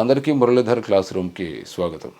అందరికీ మురళీధర్ క్లాస్ రూమ్కి స్వాగతం.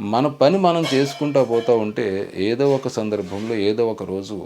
మన పని మనం చేసుకుంటా పోతూ ఉంటే ఏదో ఒక సందర్భంలో ఏదో ఒక రోజు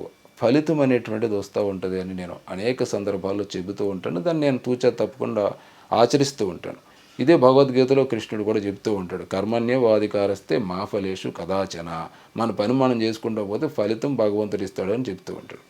ఫలితం అనేటువంటిది వస్తూ ఉంటుంది అని నేను అనేక సందర్భాల్లో చెబుతూ ఉంటాను. దాన్ని నేను తూచా తప్పకుండా ఆచరిస్తూ ఉంటాను. ఇదే భగవద్గీతలో కృష్ణుడు కూడా చెప్తూ ఉంటాడు కర్మణ్యవాధికారస్తే మా ఫలేషు కదాచన. మన పని మనం చేసుకుంటా పోతే ఫలితం భగవంతుడు ఇస్తాడు అని చెప్తూ ఉంటాడు.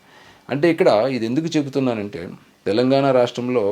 అంటే ఇక్కడ ఇది ఎందుకు చెబుతున్నానంటే తెలంగాణ రాష్ట్రంలో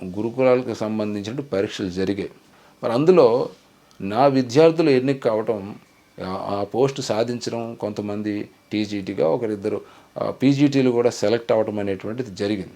గురుకులాలకు సంబంధించిన పరీక్షలు జరిగాయి. మరి అందులో నా విద్యార్థులు ఎన్నిక కావటం ఆ- పోస్ట్ సాధించడం కొంతమంది టీజీటీగా ఒకరిద్దరు పీజీటీలు కూడా సెలెక్ట్ అవ్వడం అనేటువంటిది జరిగింది.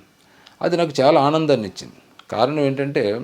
అది నాకు చాలా ఆనందాన్ని ఇచ్చింది. కారణం ఏంటంటే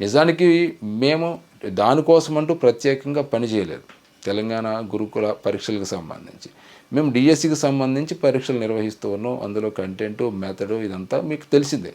నిజానికి మేము దానికోసం అంటూ ప్రత్యేకంగా పని చేయలేదు. తెలంగాణ గురుకుల పరీక్షలకు సంబంధించి. మేము డిఎస్సికి సంబంధించి పరీక్షలు నిర్వహిస్తూ ఉన్నాం. అందులో కంటెంట్ మెథడు ఇదంతా మీకు తెలిసిందే.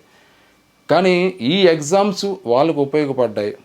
కానీ ఈ ఎగ్జామ్స్ వాళ్ళకు ఉపయోగపడ్డాయి.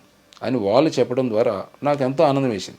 అని వాళ్ళు చెప్పడం ద్వారా నాకు ఎంతో ఆనందం వేసింది.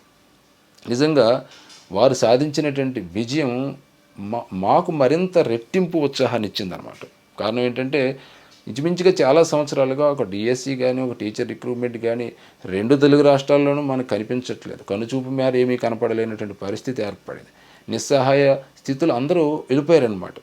నిజంగా వారు సాధించినటువంటి విజయం మా మాకు మరింత రెట్టింపు ఉత్సాహాన్ని ఇచ్చిందనమాట కారణం ఏంటంటే ఇంచుమించుగా చాలా సంవత్సరాలుగా ఒక డిఎస్సి కానీ ఒక టీచర్ రిక్రూట్మెంట్ కానీ రెండు తెలుగు రాష్ట్రాల్లోనూ మనకు కనిపించట్లేదు. కనుచూపు మేర ఏమీ కనపడలేనటువంటి పరిస్థితి ఏర్పడింది. నిస్సహాయ స్థితులు అందరూ వెళ్ళిపోయారనమాట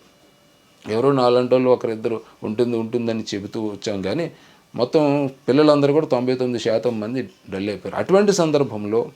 ఎవరో నాలంటి ఒకరిద్దరు ఉంటుంది ఉంటుందని చెబుతూ వచ్చాం కానీ మొత్తం పిల్లలందరూ కూడా తొంభై తొమ్మిది శాతం మంది డల్ అయిపోయారు. అటువంటి సందర్భంలో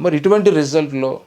మరి ఇటువంటి రిజల్ట్లో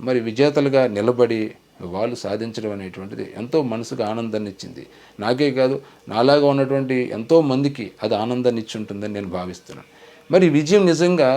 మరి విజేతలుగా నిలబడి వాళ్ళు సాధించడం అనేటువంటిది ఎంతో మనసుకు ఆనందాన్ని ఇచ్చింది. నాకే కాదు నాలాగా ఉన్నటువంటి ఎంతో మందికి అది ఆనందాన్ని ఇచ్చి ఉంటుందని నేను భావిస్తున్నాను. మరి విజయం నిజంగా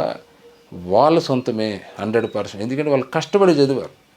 వాళ్ళ సొంతమే హండ్రెడ్ పర్సెంట్. ఎందుకంటే వాళ్ళు కష్టపడి చదివారు.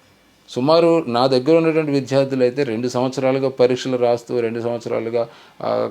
సుమారు నా దగ్గర ఉన్నటువంటి విద్యార్థులు అయితే రెండు సంవత్సరాలుగా పరీక్షలు రాస్తూ రెండు సంవత్సరాలుగా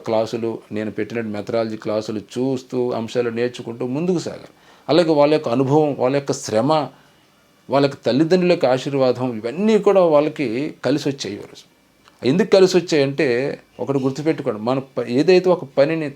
క్లాసులు నేను పెట్టిన మెథడాలజీ క్లాసులు చూస్తూ అంశాలు నేర్చుకుంటూ ముందుకు సాగారు అలాగే వాళ్ళ యొక్క అనుభవం వాళ్ళ యొక్క శ్రమ వాళ్ళకి తల్లిదండ్రుల యొక్క ఆశీర్వాదం ఇవన్నీ కూడా వాళ్ళకి కలిసి వచ్చాయి ఈరోజు ఎందుకు కలిసి వచ్చాయంటే ఒకటి గుర్తుపెట్టుకోండి మన ప- ఏదైతే ఒక పనిని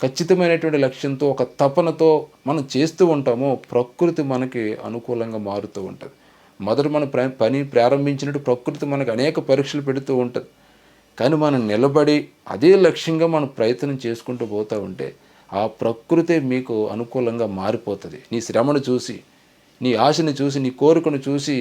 ఖచ్చితమైనటువంటి లక్ష్యంతో ఒక తపనతో మనం చేస్తూ ఉంటామో ప్రకృతి మనకి అనుకూలంగా మారుతూ ఉంటుంది. మొదట మన ప్ర పని ప్రారంభించినట్టు ప్రకృతి మనకు అనేక పరీక్షలు పెడుతూ ఉంటుంది. కానీ మనం నిలబడి అదే లక్ష్యంగా మనం ప్రయత్నం చేసుకుంటూ పోతూ ఉంటే ఆ ప్రకృతే మీకు అనుకూలంగా మారిపోతుంది. నీ శ్రమను చూసి నీ ఆశని చూసి నీ కోరికను చూసి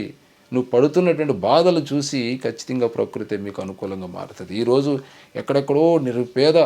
నువ్వు పడుతున్నటువంటి బాధలు చూసి ఖచ్చితంగా ప్రకృతి మీకు అనుకూలంగా మారుతుంది. ఈరోజు ఎక్కడెక్కడో నిరుపేద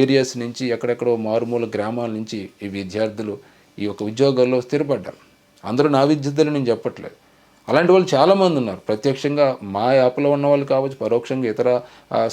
ఏరియాస్ నుంచి ఎక్కడెక్కడో మారుమూల గ్రామాల నుంచి ఈ విద్యార్థులు ఈ యొక్క ఉద్యోగాల్లో స్థిరపడ్డారు. అందరూ నా విద్యార్థులు నేను చెప్పట్లేదు. అలాంటి వాళ్ళు చాలామంది ఉన్నారు. ప్రత్యక్షంగా మా యాప్లో ఉన్న వాళ్ళు కావచ్చు పరోక్షంగా ఇతర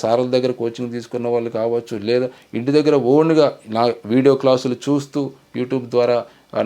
సార్ల దగ్గర కోచింగ్ తీసుకున్న వాళ్ళు కావచ్చు లేదా ఇంటి దగ్గర ఓన్గా నా వీడియో క్లాసులు చూస్తూ యూట్యూబ్ ద్వారా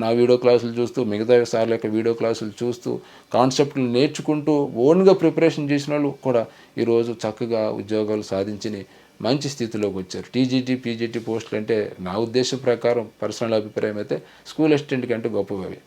నా వీడియో క్లాసులు చూస్తూ మిగతా సార్ల యొక్క వీడియో క్లాసులు చూస్తూ కాన్సెప్ట్లు నేర్చుకుంటూ ఓన్గా ప్రిపరేషన్ చేసిన వాళ్ళు కూడా ఈరోజు చక్కగా ఉద్యోగాలు సాధించి మంచి స్థితిలోకి వచ్చారు. టీజీటీ పీజీటీ పోస్టులు అంటే నా ఉద్దేశం ప్రకారం పర్సనల్ అభిప్రాయం అయితే స్కూల్ అసిస్టెంట్ కంటే గొప్పవి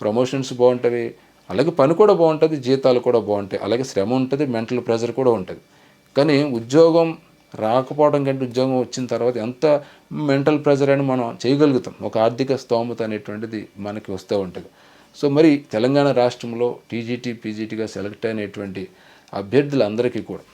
ప్రమోషన్స్ బాగుంటాయి అలాగే పని కూడా బాగుంటుంది జీతాలు కూడా బాగుంటాయి. అలాగే శ్రమ ఉంటుంది మెంటల్ ప్రెషర్ కూడా ఉంటుంది. కానీ ఉద్యోగం రాకపోవడం కంటే ఉద్యోగం వచ్చిన తర్వాత ఎంత మెంటల్ ప్రెషర్ అని మనం చేయగలుగుతాం. ఒక ఆర్థిక స్తోమత అనేటువంటిది మనకి వస్తూ ఉంటుంది. సో మరి తెలంగాణ రాష్ట్రంలో టీజీటీ పీజీటీగా సెలెక్ట్ అయినటువంటి అభ్యర్థులందరికీ కూడా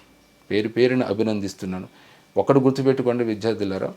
పేరు పేరుని అభినందిస్తున్నాను. ఒకటి గుర్తుపెట్టుకోండి విద్యార్థులారా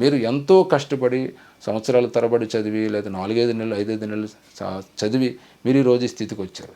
మీరు ఎంతో కష్టపడి సంవత్సరాల తరబడి చదివి లేదా నాలుగైదు నెలలు ఐదైదు నెలలు చదివి మీరు ఈరోజు స్థితికి వచ్చారు.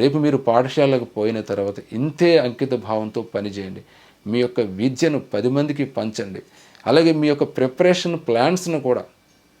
రేపు మీరు పాఠశాలకు పోయిన తర్వాత ఇంతే అంకిత భావంతో పనిచేయండి మీ యొక్క విద్యను పది మందికి పంచండి. అలాగే మీ యొక్క ప్రిపరేషన్ ప్లాన్స్ను కూడా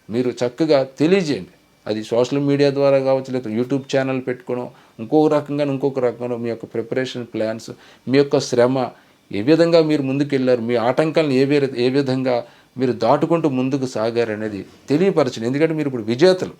మీరు చక్కగా తెలియజేయండి. అది సోషల్ మీడియా ద్వారా కావచ్చు లేదా యూట్యూబ్ ఛానల్ పెట్టుకోవడం ఇంకొక రకంగా ఇంకొక రకంగా మీ యొక్క ప్రిపరేషన్ ప్లాన్స్ మీ యొక్క శ్రమ ఏ విధంగా మీరు ముందుకెళ్ళారు మీ ఆటంకాలను ఏ ఏ విధంగా మీరు దాటుకుంటూ ముందుకు సాగారనేది తెలియపరచండి. ఎందుకంటే మీరు ఇప్పుడు విజేతలు.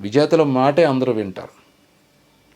విజేతల మాటే అందరూ వింటారు.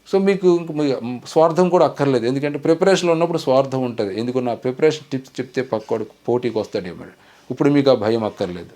సో మీకు మీ స్వార్థం కూడా అక్కర్లేదు. ఎందుకంటే ప్రిపరేషన్లో ఉన్నప్పుడు స్వార్థం ఉంటుంది. ఎందుకు నా ప్రిపరేషన్ టిప్స్ చెప్తే పక్కోడు పోటీకి వస్తాడేమో ఇప్పుడు మీకు ఆ భయం అక్కర్లేదు.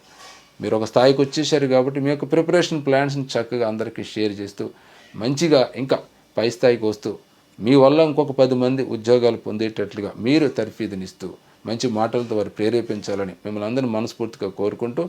మీరు ఒక స్థాయికి వచ్చేసారు కాబట్టి మీ యొక్క ప్రిపరేషన్ ప్లాన్స్ని చక్కగా అందరికీ షేర్ చేస్తూ మంచిగా ఇంకా పై స్థాయికి వస్తూ మీ వల్ల ఇంకొక పది మంది ఉద్యోగాలు పొందేటట్లుగా మీరు తర్ఫీదునిస్తూ మంచి మాటలతో వారు ప్రేరేపించాలని మిమ్మల్ని అందరినీ మనస్ఫూర్తిగా కోరుకుంటూ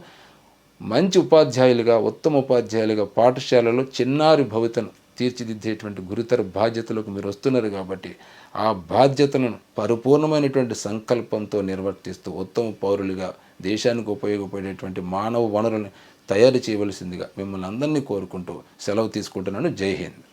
మంచి ఉపాధ్యాయులుగా ఉత్తమ ఉపాధ్యాయులుగా పాఠశాలలో చిన్నారి భవితను తీర్చిదిద్దేటువంటి గురుతర బాధ్యతలకు మీరు వస్తున్నారు కాబట్టి ఆ బాధ్యతలను పరిపూర్ణమైనటువంటి సంకల్పంతో నిర్వర్తిస్తూ ఉత్తమ పౌరులుగా దేశానికి ఉపయోగపడేటువంటి మానవ వనరులను తయారు చేయవలసిందిగా మిమ్మల్ని అందరినీ కోరుకుంటూ సెలవు తీసుకుంటున్నాను. జై హింద్.